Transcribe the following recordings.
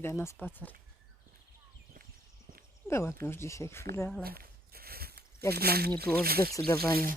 Idę na spacer. Byłam już dzisiaj chwilę, ale jak dla mnie było zdecydowanie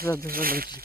za dużo ludzi.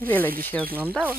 Wiele dzisiaj oglądałam.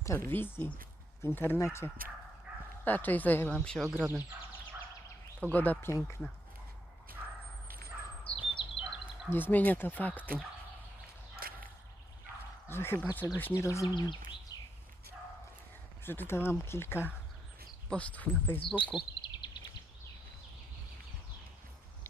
W telewizji, w internecie. Raczej zajęłam się ogrodem. Pogoda piękna. Nie zmienia to faktu, że chyba czegoś nie rozumiem. Przeczytałam kilka postów na Facebooku,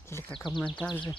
kilka komentarzy.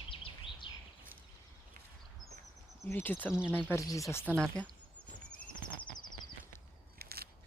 I wiecie, co mnie najbardziej zastanawia?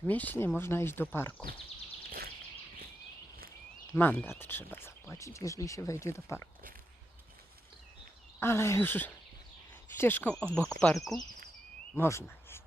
W mieście nie można iść do parku. Mandat trzeba zapłacić, jeżeli się wejdzie do parku. Ale już ścieżką obok parku można iść.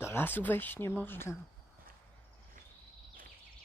Do lasu wejść nie można.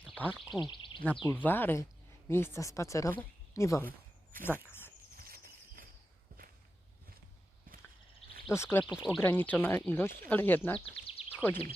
Do parku, na bulwary, miejsca spacerowe nie wolno. Zakaz. Do sklepów ograniczona ilość, ale jednak wchodzimy.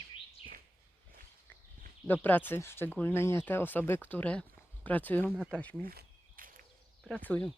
Do pracy, szczególnie te osoby, które pracują na taśmie, pracują.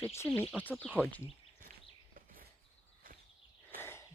Powiedzcie mi, o co tu chodzi?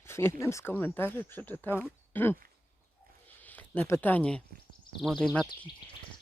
W jednym z komentarzy przeczytałam na pytanie młodej matki,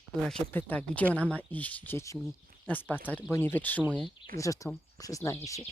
która się pyta, gdzie ona ma iść z dziećmi na spacer, bo nie wytrzymuje. Zresztą przyznaję się,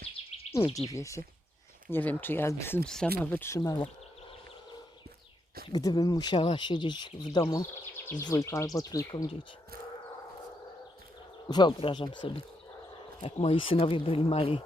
nie dziwię się. Nie wiem, czy ja bym sama wytrzymała. Gdybym musiała siedzieć w domu z dwójką albo trójką dzieci. Wyobrażam sobie jak moi synowie byli mali.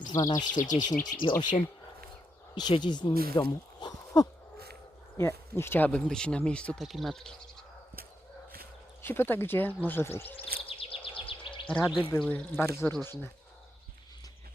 12, 10 i 8 i siedzieć z nimi w domu. Nie, nie chciałabym być na miejscu takiej matki. Się pyta, gdzie może wyjść. Rady były bardzo różne.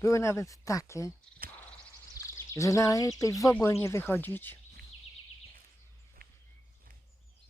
Były nawet takie, że najlepiej w ogóle nie wychodzić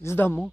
z domu,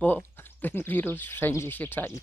bo ten wirus wszędzie się czai.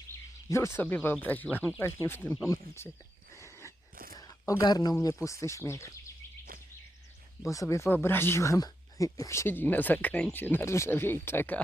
Już sobie wyobraziłam właśnie w tym momencie. Ogarnął mnie pusty śmiech, bo sobie wyobraziłam, jak siedzi na zakręcie na drzewie i czeka,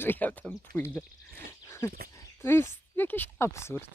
że ja tam pójdę. To jest jakiś absurd.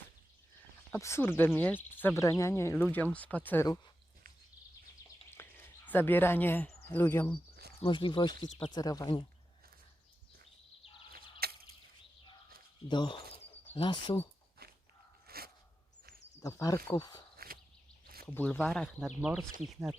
Absurdem jest zabranianie ludziom spacerów, zabieranie ludziom możliwości spacerowania. Do lasu, do parków, po bulwarach nadmorskich, nad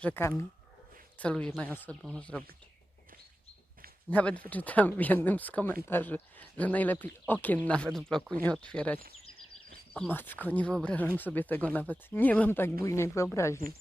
rzekami, co ludzie mają sobą zrobić. Nawet wyczytałam w jednym z komentarzy, że najlepiej okien nawet w bloku nie otwierać. O matko, nie wyobrażam sobie tego nawet. Nie mam tak bujnej wyobraźni.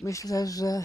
Myślę, że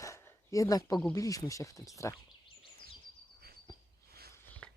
jednak pogubiliśmy się w tym strachu.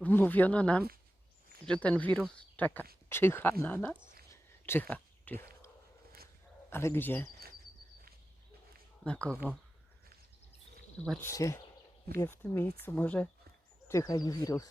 Mówiono nam, że ten wirus czeka, czyha na nas. Czyha, czyha. Ale gdzie? Na kogo? Zobaczcie, gdzie w tym miejscu może czyhać wirus.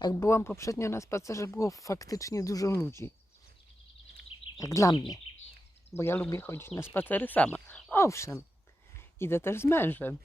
Jak byłam poprzednio na spacerze, było faktycznie dużo ludzi. Jak dla mnie bo ja lubię chodzić na spacery sama. Owszem, idę też z mężem,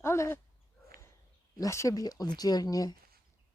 ale dla siebie oddzielnie,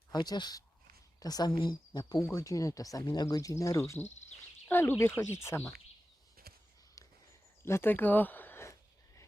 chociaż czasami na pół godziny, czasami na godzinę różnie, ale lubię chodzić sama. Dlatego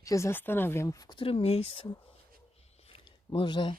się zastanawiam, w którym miejscu może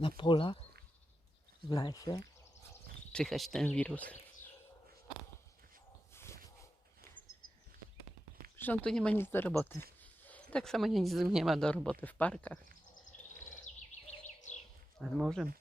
na polach, w lesie czyhać ten wirus. On tu nie ma nic do roboty. Tak samo nic nie ma do roboty w parkach. Nad morzem.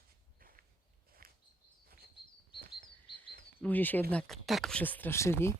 Ludzie się jednak tak przestraszyli,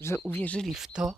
że uwierzyli w to,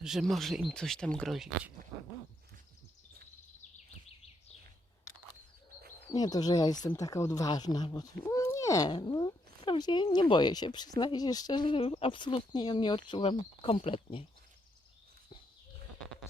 że może im coś tam grozić. Nie to, że ja jestem taka odważna, bo nie, no, nie boję się, przyznaję się szczerze, że absolutnie ją nie odczuwam kompletnie.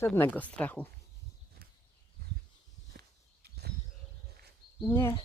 Żadnego strachu. Nie.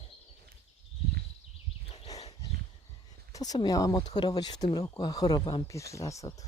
To, co miałam odchorować w tym roku, a chorowałam pierwszy raz od,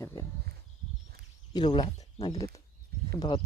nie wiem, ilu lat nagle to? Chyba od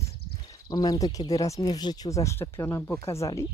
momentu, kiedy raz mnie w życiu zaszczepiono, bo kazali.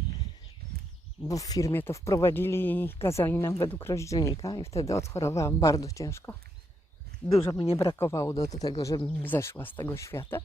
Bo w firmie to wprowadzili i kazali nam według rozdzielnika i wtedy odchorowałam bardzo ciężko. Dużo mi nie brakowało do tego, żebym zeszła z tego świata.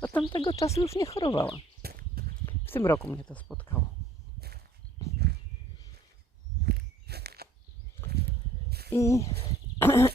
Od tamtego czasu już nie chorowałam. W tym roku mnie to spotkało. I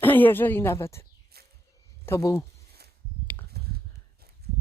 jeżeli nawet to był,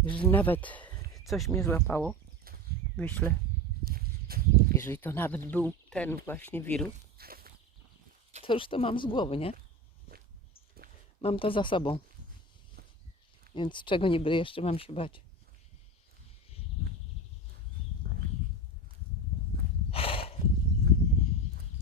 jeżeli nawet coś mnie złapało, myślę, jeżeli to nawet był ten właśnie wirus, to już to mam z głowy, nie? Mam to za sobą. Więc czego niby jeszcze mam się bać?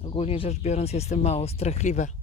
Ogólnie rzecz biorąc, jestem mało strachliwa.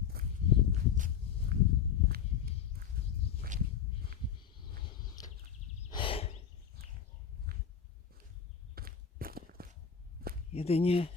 Jedynie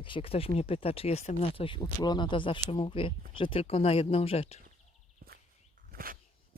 jak się ktoś mnie pyta, czy jestem na coś uczulona, to zawsze mówię, że tylko na jedną rzecz.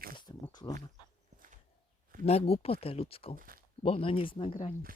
Jestem uczulona. Na głupotę ludzką, bo ona nie zna granic.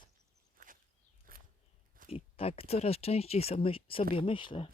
I tak coraz częściej sobie, myślę,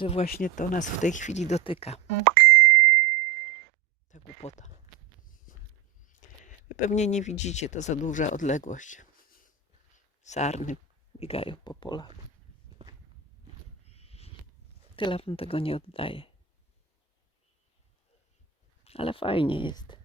że właśnie to nas w tej chwili dotyka. Ta głupota. Wy pewnie nie widzicie, to za duża odległość. Sarny biegają po polach. Telefon tego nie oddaje. Ale fajnie jest.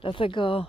Dlatego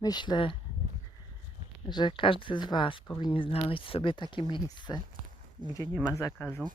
myślę, że każdy z Was powinien znaleźć sobie takie miejsce, gdzie nie ma zakazu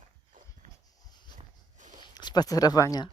spacerowania.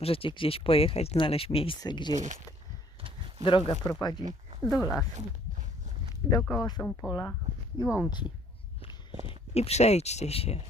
Możecie gdzieś pojechać, znaleźć miejsce, gdzie jest droga prowadzi do lasu. Dookoła są pola i łąki. I przejdźcie się,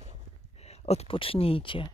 odpocznijcie.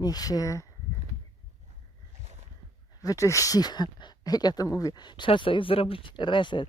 Niech się wyczyści, jak ja to mówię, trzeba sobie zrobić reset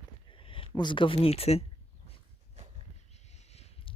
mózgownicy.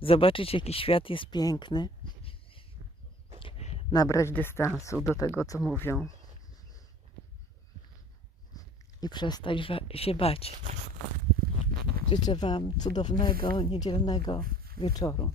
Zobaczyć, jaki świat jest piękny. Nabrać dystansu do tego, co mówią. I przestać się bać. Życzę Wam cudownego, niedzielnego wieczoru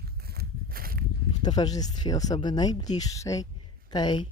w towarzystwie osoby najbliższej, tej,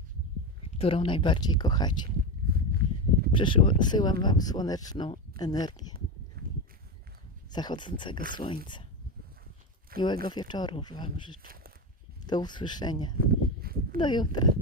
którą najbardziej kochacie. Przysyłam Wam słoneczną energię zachodzącego słońca. Miłego wieczoru Wam życzę. Do usłyszenia. Do jutra.